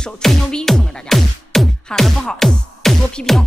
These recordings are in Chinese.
首吹牛逼送给大家，喊的不好多批评。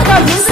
Roda,